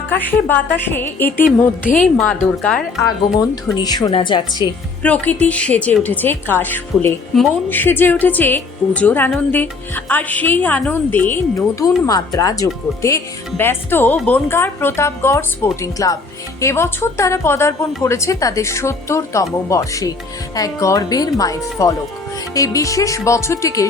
আকাশে বাতাসে ইতিমধ্যেই মা দুর্গার আগমন ধ্বনি শোনা যাচ্ছে। প্রকৃতি সেজে উঠেছে কাশ ফুলে। মন সেজে উঠেছে পুজোর আনন্দে। আর সেই আনন্দে নতুন মাত্রা যোগ করতে ব্যস্ত বনগার প্রতাপগড় স্পোর্টিং ক্লাব এবছর তারা পদার্পণ করেছে তাদের সত্তরতম বর্ষে। এক গর্বের মাইল ফলক। এই বিশেষ বছরটিকে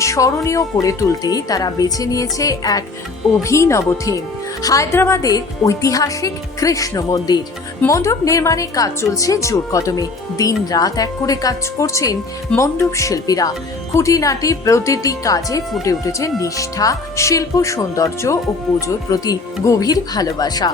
স্মরণীয় করে তুলতেই তারা বেছে নিয়েছে এক অভিনব থিম হায়দ্রাবাদের ঐতিহাসিক কৃষ্ণ মন্দির। মণ্ডপ নির্মাণে কাজ চলছে জোর কদমে। দিন রাত এক করে কাজ করছেন মণ্ডপ শিল্পীরা। খুঁটিনাটি প্রতিটি কাজে ফুটে উঠেছে নিষ্ঠা, শিল্প সৌন্দর্য ও পুজোর প্রতি গভীর ভালোবাসা।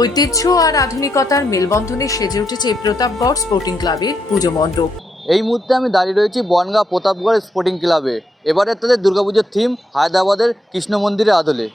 ঐতিহ্য আর আধুনিকতার মেলবন্ধনে সেজে উঠেছে প্রতাপগড় স্পোর্টিং ক্লাবের পুজো মণ্ডপ। এই মুহূর্তে আমি দাঁড়িয়ে রয়েছি বনগাঁ প্রতাপগড় স্পোর্টিং ক্লাবে। এবারে তাদের দুর্গাপুজোর থিম হায়দ্রাবাদের কৃষ্ণ মন্দিরের আদলে।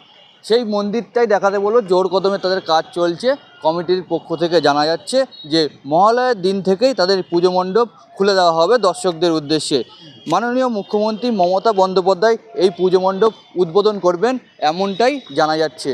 সেই মন্দিরটাই দেখাতে বলব জোর কদমে তাদের কাজ চলছে। কমিটির পক্ষ থেকে জানা যাচ্ছে যে, মহালয়ের দিন থেকেই তাদের পুজো মণ্ডপ খুলে দেওয়া হবে দর্শকদের উদ্দেশ্যে। মাননীয় মুখ্যমন্ত্রী মমতা বন্দ্যোপাধ্যায় এই পুজো মণ্ডপ উদ্বোধন করবেন এমনটাই জানা যাচ্ছে।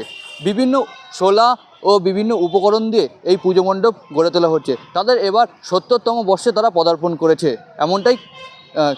বিভিন্ন শোলা ও বিভিন্ন উপকরণ দিয়ে এই পুজো মণ্ডপ গড়ে তোলা হচ্ছে। তাদের এবার সত্তরতম বর্ষে তারা পদার্পণ করেছে, এমনটাই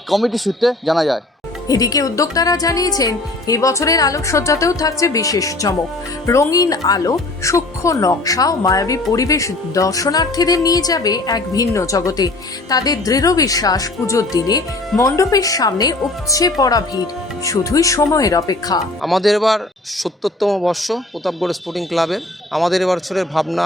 কমিটি সূত্রে জানা যায়। এদিকে উদ্যোক্তারা জানিয়েছেন এই বছরের আলোকসজ্জাতেও থাকছে বিশেষ চমক। রঙিন আলো, সূক্ষ্ম নকশা ও মায়াবী পরিবেশ দর্শনার্থীদের নিয়ে যাবে এক ভিন্ন জগতে। তাদের দৃঢ় বিশ্বাস পুজোর দিনে মণ্ডপের সামনে উপচে পড়া ভিড়, শুধুই সময়ের অপেক্ষা। আমাদের এবার সত্তরতম বর্ষ প্রতাপগড় স্পোর্টিং ক্লাবের আমাদের এবার বছরের ভাবনা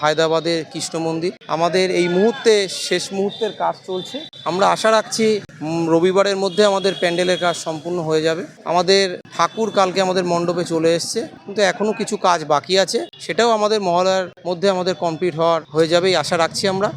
হায়দ্রাবাদের কৃষ্ণ মন্দির। আমাদের এই মুহূর্তে, শেষ মুহূর্তের কাজ চলছে। আমরা আশা রাখছি রবিবারের মধ্যে আমাদের প্যান্ডেলের কাজ সম্পূর্ণ হয়ে যাবে। আমাদের ঠাকুর কালকে আমাদের মণ্ডপে চলে এসছে, কিন্তু এখনও কিছু কাজ বাকি আছে। সেটাও আমাদের মহলার মধ্যে আমাদের কমপ্লিট হওয়ার হয়ে যাবে আশা রাখছি আমরা।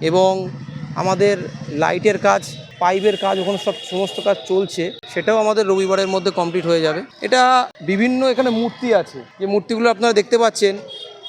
এবং আমাদের লাইটের কাজ, পাইপের কাজ, ওখানে সব সমস্ত কাজ চলছে, সেটাও আমাদের রবিবারের মধ্যে কমপ্লিট হয়ে যাবে। এটা বিভিন্ন এখানে মূর্তি আছে। যে মূর্তিগুলো আপনারা দেখতে পাচ্ছেন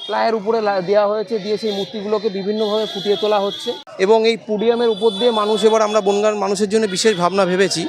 প্লায়ের উপরে দেওয়া হয়েছে, দিয়ে সেই মূর্তিগুলোকে বিভিন্নভাবে ফুটিয়ে তোলা হচ্ছে। এবং এই পোডিয়ামের উপর দিয়ে মানুষ এবার আমরা বনগাঁর মানুষের জন্য বিশেষ ভাবনা ভেবেছি।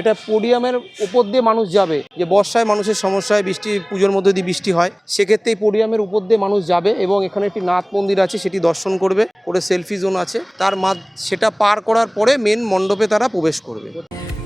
এটা পোডিয়ামের উপর দিয়ে মানুষ যাবে। যে বর্ষায় মানুষের সমস্যায়, বৃষ্টি, পুজোর মধ্যে দিয়ে বৃষ্টি হয় সেক্ষেত্রে এই পোডিয়ামের উপর দিয়ে মানুষ যাবে এবং এখানে একটি নাথ মন্দির আছে, সেটি দর্শন করবে। করে সেলফি জোন আছে। তার মা সেটা পার করার পরে মেন মণ্ডপে তারা প্রবেশ করবে।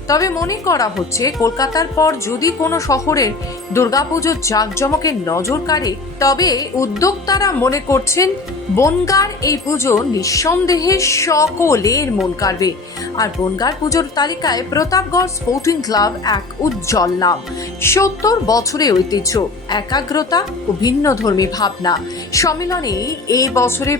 তবে মনে করা হচ্ছে, কলকাতার পর যদি কোনো শহরের দুর্গাপুজোর জাঁকজমকের নজর কাড়ে, তবে উদ্যোক্তারা মনে করছেন, বনগার এই পুজো নিঃসন্দেহে সকলের মন কাড়বে। আর বনগার পুজোর তালিকায় প্রতাপগড় স্পোর্টিং ক্লাব এক উজ্জ্বল নাম। সত্তর বছরের ঐতিহ্য, একাগ্রতা ও ভিন্ন ধর্মী ভাবনা। সম্মেলনে এই বছরের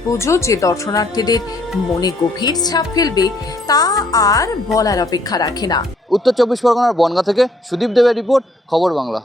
পুজো যে দর্শনার্থীদের মনে গভীর ছাপ ফেলবে, তা আর বলার অপেক্ষা রাখে না। উত্তর চব্বিশ পরগনার বনগা থেকে সুদীপ দেবের রিপোর্ট খবর বাংলা।